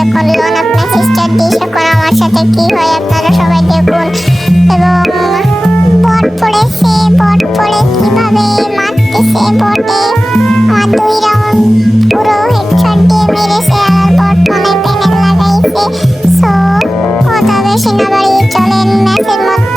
যখন লোন আপনার সিস্টার দিই তখন আমার সাথে। কি হয় আপনারা সবাই দেখুন। এবং বট পড়েছে, বট পড়ে কীভাবে মারতেছে বটে। আমার দুই রাউন্ড পুরো হেডশট দিয়ে মেরেছে আর বট মনে প্যানেল লাগাইছে। সো কথা বেশি না বাড়িয়ে চলেন, ম্যাচের মধ্যে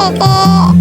宝宝。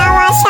Now I shall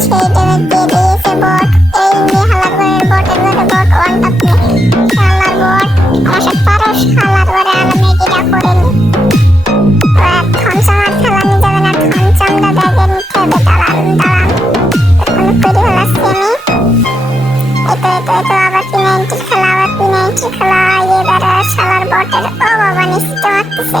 কি খেলা ইয়ে বেড়া শালার বটের ও বাবা নিশ্চিত মারতেছে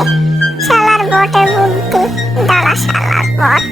শালার বটের বুদ্ধি দাঁড়া শালার বট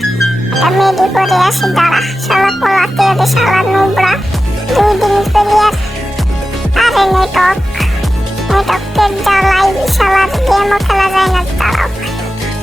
একটা মেডি করে আসে দাঁড়া শালা পোলাতে ওদের শালার নুবরা দুই দিন পেরিয়ে আরে নেটক নেটকের জ্বালাই শালার গেমও খেলা যায় না দাঁড়াও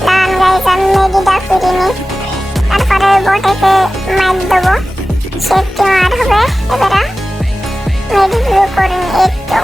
গান গাইজ আমি মেডিটা ফিরিনি তারপরে ওই বটেকে দেবো সে কি মার হবে এবারা মেডিকেল করেন একটু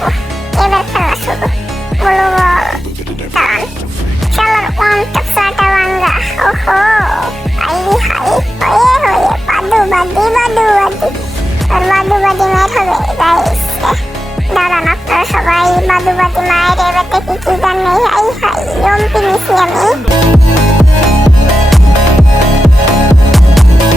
এবার খেলা শুরু ভলিবল টান খেলার অন্তক চাটা ভাঙ্গা ওহো আইরি বাদি বাদু বাদি আর বাদু বাদি মায়ের হবে গাইস দাঁড়ান আপনারা সবাই বাদু বাদি মায়ের এবার থেকে কি গান আমি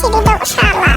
ที่ดิน